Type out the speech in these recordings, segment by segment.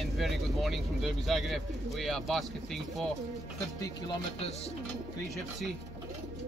and very good morning from Derby Zagreb. We are basketing for 50 kilometers Križevci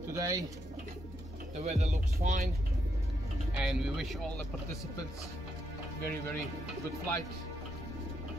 today. The weather looks fine and we wish all the participants very very good flight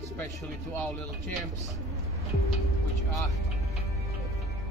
especially to our little champs which are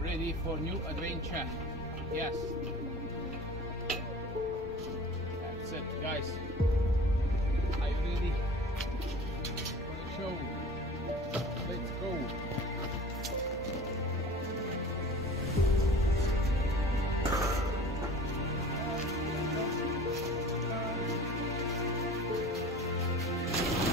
ready for new adventure yes that's it guys are you ready show let's go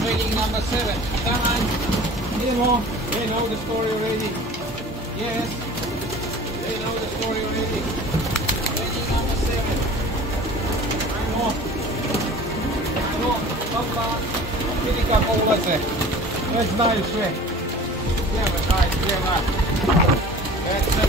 training number seven. Come on. You know they know the story already. Yes. They know the story already. Training number seven pitää koulese. Es naisve. Siemä nais, siemä. Metsä.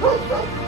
Woo!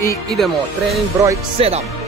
I idemo, trening broj 7.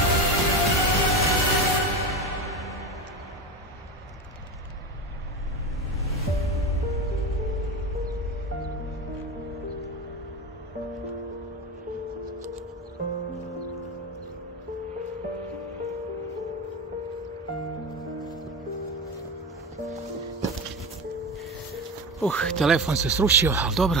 Uh, telefon se srušio, ali dobro.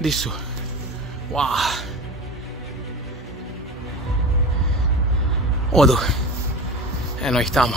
Di su? Wow. Odu. Eno ih tamo.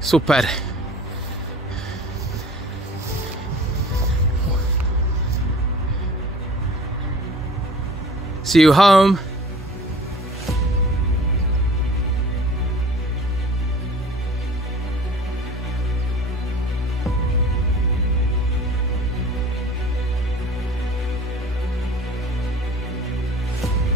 Super. See you home.